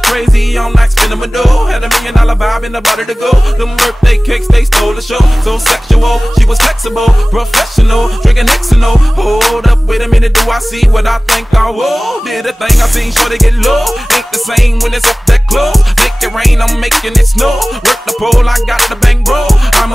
crazy. I'm like spinning my dough. Had a million dollar vibe in the body to go. Them birthday cakes, they stole the show. So sexual, she was flexible, professional, drinking Xano. Hold up, wait a minute, do I see what I think I will? Did a thing I seen, sure they get low. Ain't the same when it's up that close. Make it rain, I'm making it snow. Work the pole, I got the must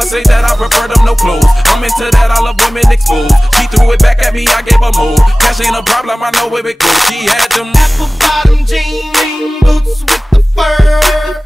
say that I prefer them no clothes. I'm into that, I love women exposed. She threw it back at me, I gave her more. Cash ain't a problem, I know where it goes. She had them apple bottom jean boots with the fur.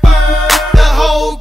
The whole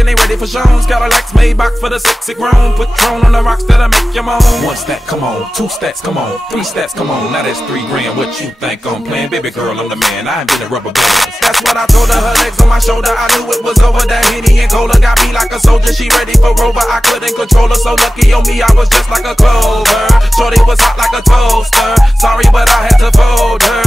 and they ready for shows. Cadillacs made box for the sexy grown. Patron on the rocks that'll make you moan. One stat, come on. Two stats, come on. Three stats, come on. Now that's three grand. What you think I'm playing? Baby girl, I'm the man. I ain't been a rubber band. That's what I told her. Her legs on my shoulder. I knew it was over. That Henny and Cola got me like a soldier. She ready for Rover. I couldn't control her. So lucky on me, I was just like a clover. Shorty was hot like a toaster. Sorry, but I had to fold her.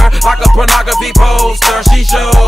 Like a pornography poster. She showed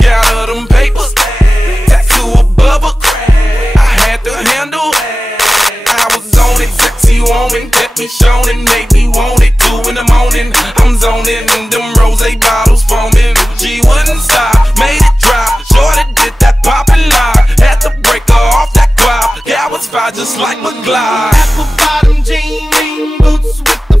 me showing, made me want it. Two in the morning, I'm zoning, and them rose bottles foaming. She wouldn't stop, made it drop. Shorty did that poppin' lock, had to break her off that guap. Yeah, I was fine just like McGlide. apple bottom jean boots with the